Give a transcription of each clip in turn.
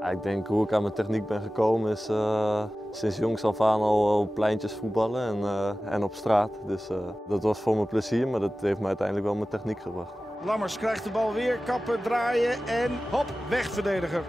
Ik denk hoe ik aan mijn techniek ben gekomen is uh, sinds jongs af aan al op pleintjes voetballen en, uh, en op straat. Dus uh, dat was voor mijn plezier, maar dat heeft me uiteindelijk wel mijn techniek gebracht. Lammers krijgt de bal weer, kappen, draaien en hop, wegverdediger.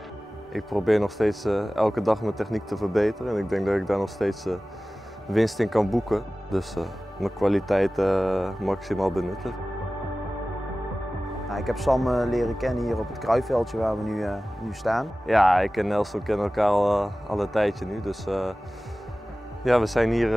Ik probeer nog steeds elke dag mijn techniek te verbeteren en ik denk dat ik daar nog steeds winst in kan boeken. Dus mijn kwaliteit maximaal benutten. Nou, ik heb Sam uh, leren kennen hier op het kruifveldje waar we nu, uh, nu staan. Ja, ik en Nelson kennen elkaar al, uh, al een tijdje nu. Dus ja, we zijn hier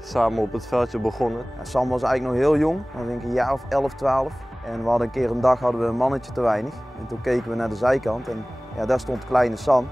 samen op het veldje begonnen. Ja, Sam was eigenlijk nog heel jong, ik denk een jaar of 11, 12. En we hadden een keer een dag hadden we een mannetje te weinig. En toen keken we naar de zijkant en ja, daar stond kleine Sam.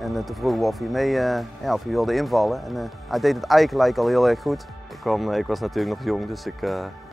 En toen vroegen we of hij, mee, ja, of hij wilde invallen. En hij deed het eigenlijk al heel erg goed. Ik, kwam, ik was natuurlijk nog jong, dus ik,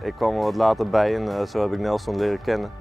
ik kwam er wat later bij en zo heb ik Nelson leren kennen.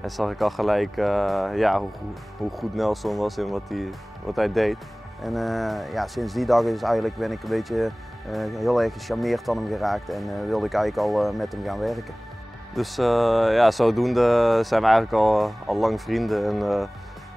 En zag ik al gelijk ja, hoe, hoe, goed Nelson was en wat hij, wat hij deed. En ja, sinds die dag is eigenlijk, ben ik een beetje heel erg gecharmeerd aan hem geraakt en wilde ik eigenlijk al met hem gaan werken. Dus ja, zodoende zijn we eigenlijk al, al lang vrienden en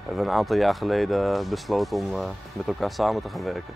hebben we een aantal jaar geleden besloten om met elkaar samen te gaan werken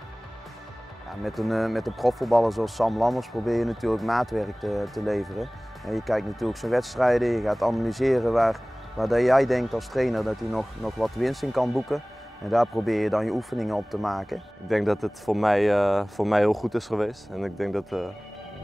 met, een, eh, met een profvoetballer zoals Sam Lammers probeer je natuurlijk maatwerk te, te leveren. En je kijkt natuurlijk zijn wedstrijden, je gaat analyseren waar, waar jij denkt als trainer dat hij nog, nog wat winst in kan boeken. En daar probeer je dan je oefeningen op te maken. Ik denk dat het voor mij, uh, voor mij heel goed is geweest. En ik denk dat, uh,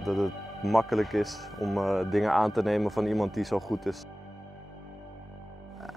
dat het makkelijk is om uh, dingen aan te nemen van iemand die zo goed is.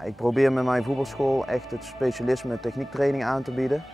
Ik probeer met mijn voetbalschool echt het specialisme techniektraining aan te bieden.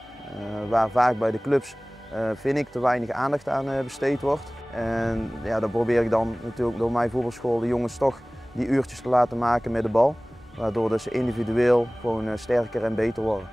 waar vaak bij de clubs uh, vind ik te weinig aandacht aan besteed wordt. En ja, dan probeer ik dan natuurlijk door mijn voetbalschool de jongens toch die uurtjes te laten maken met de bal. Waardoor ze individueel gewoon sterker en beter worden.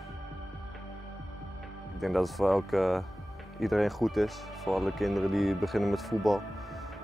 Ik denk dat het voor elke, iedereen goed is. Voor alle kinderen die beginnen met voetbal.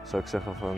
Zou ik zeggen van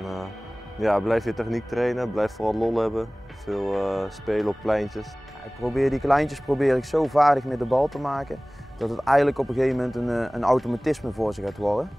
ja, blijf je techniek trainen, blijf vooral lol hebben. Veel spelen op pleintjes. Ik probeer die kleintjes probeer ik zo vaardig met de bal te maken dat het eigenlijk op een gegeven moment een, eh, een automatisme voor ze gaat worden.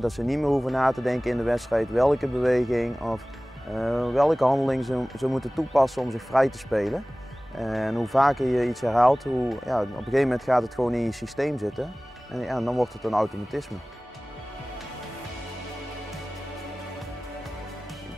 dat ze niet meer hoeven na te denken in de wedstrijd welke beweging of uh, welke handeling ze, ze, moeten toepassen om zich vrij te spelen. En hoe vaker je iets herhaalt, hoe, ja, op een gegeven moment gaat het gewoon in je systeem zitten. En ja, dan wordt het een automatisme.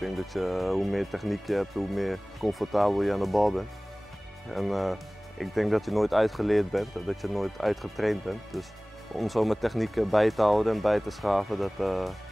Denk dat je, hoe meer techniek je hebt, hoe meer comfortabel je aan de bal bent. En, uh, ik denk dat je nooit uitgeleerd bent, dat je nooit uitgetraind bent. Dus om zo mijn technieken bij te houden en bij te schaven, dat,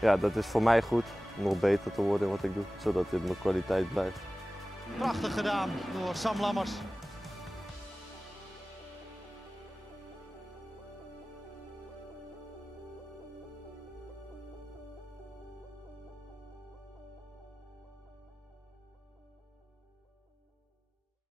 ja, dat is voor mij goed. Om nog beter te worden in wat ik doe, zodat dit mijn kwaliteit blijft. Prachtig gedaan door Sam Lammers.